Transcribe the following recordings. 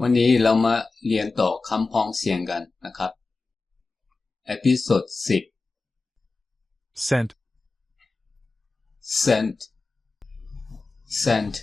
วันนี้เรามาเรียนต่อคำพ้องเสียงกันนะครับเอพิโซดสิบ scent, scent scent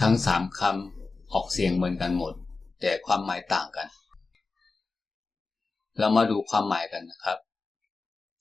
ทั้งสามคำออกเสียงเหมือนกันหมด แต่ความหมายต่างกัน เรามาดูความหมายกันนะครับ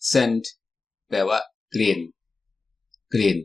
scent แปลว่ากลิ่น กลิ่น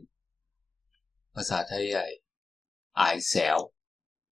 ภาษาไทยใหญ่ อายแสว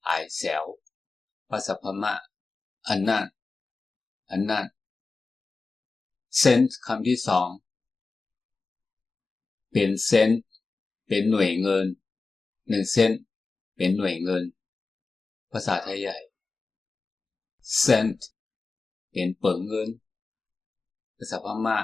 อายแสวภาษาพม่าอันนั้นอันนั้น scent คำที่สอง เป็นเซนต์เป็นหน่วยเงินหนึ่งเซนต์เป็นหน่วยเงิน ภาษาไทยใหญ่เซนต์เป็นเปิงเงิน ภาษาพม่า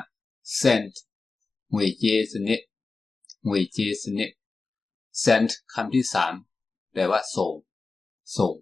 เซนต์หน่วยเจสนิหน่วยเจสนิดเซนต์คำที่สามแปลว่าส่ง ส่ง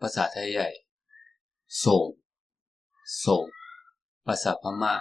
ภาษาไทยใหญ่ ส่ง ส่ง ภาษาพม่า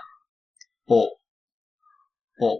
โปะโปะ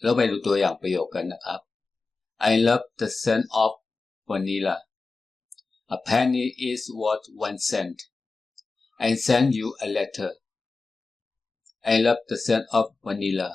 แล้วไปดูตัวอย่างประโยคกันนะครับ I love the scent of vanilla a penny is worth one cent I send you a letter I love the scent of vanilla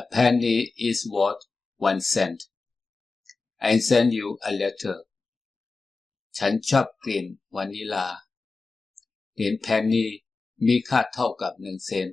a penny is worth one cent I send you a letter ฉันชอบกลิ่นวานิลา เหรียญแพนนีมีค่าเท่ากับหนึ่งเซน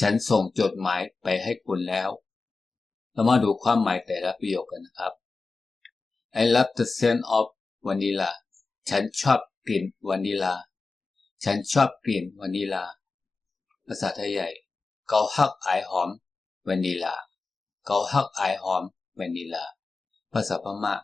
ฉันส่งจดหมายไปให้คุณแล้ว เรามาดูความหมายแต่ละประโยคกันนะครับ I love the scent of vanilla ฉันชอบกลิ่นวานิลา ฉันชอบกลิ่นวานิลา ภาษาไทยใหญ่เกาฮักไอายหอมวานิลาเกาฮักไอายหอมวานิลา ภาษาพม่า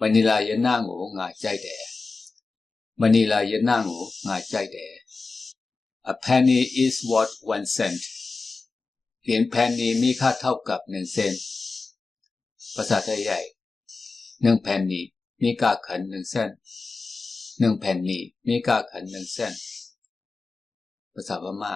วานิลายันหน้างูงาใจแดวานิลายันหน้างูงาใจแด A penny is worth one cent เหรียญแพนนีมีค่าเท่ากับหนึ่งเซนภาษาไทยใหญ่หนึ่งแผ่นนีมีค่าขันหนึ่งเซนหนึ่งแผ่นนีมีค่าขันหนึ่งเซนภาษาพม่า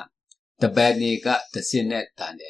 ตะแบนนีก็ตะสินเนตตันเด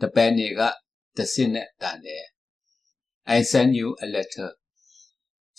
ตะแบนนีก็ตะสินเนตตันเด I send you a letter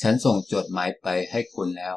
ฉันส่งจดหมายไปให้คุณแล้ว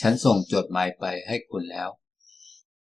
ฉันส่งจดหมายไปให้คุณแล้ว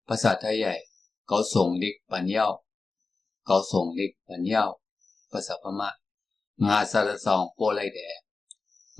ภาษาไทยใหญ่เขาส่งลิกปัญญาเขาส่งลิกปัญญาภาษาพม่างาซาดซองโปไลแด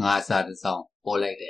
งาซาดซองโปไลแด